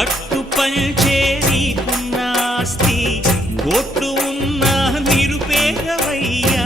కట్టు పంచే నీకున్న ఆస్తి కోట్లు ఉన్న నిరుపేదవయ్యా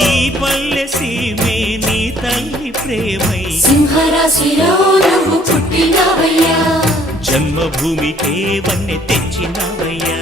ఈ పల్లె సీమే నీ తల్లి ప్రేమై సింహరాశిలో నువ్వు పుట్టినవయ్యా. జన్మభూమికే వన్నె తెచ్చినవయ్యా.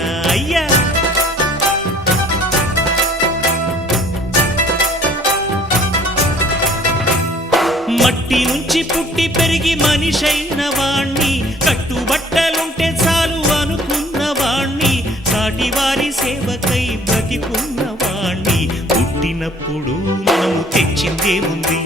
మట్టి నుంచి పుట్టి పెరిగి మనిషైన వాణ్ణి కట్టుబట్టలుంటే చాలు అనుకున్న వాణ్ణి సాటి వారి సేవకై బ్రతికున్న వాణ్ణి. పుట్టినప్పుడు మనము తెచ్చిందే ఉంది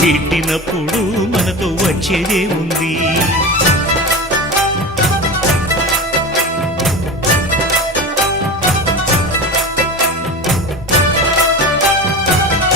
గిట్టినప్పుడు మనతో వచ్చేదే ఉంది.